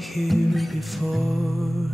here before.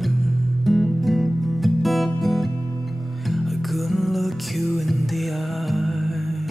I couldn't look you in the eye.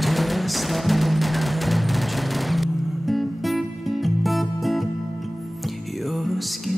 Just like an angel. Your skin.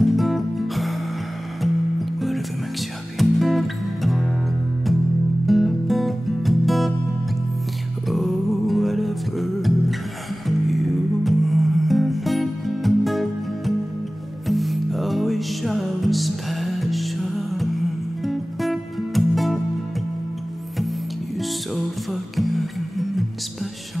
special.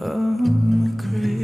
I'm crazy.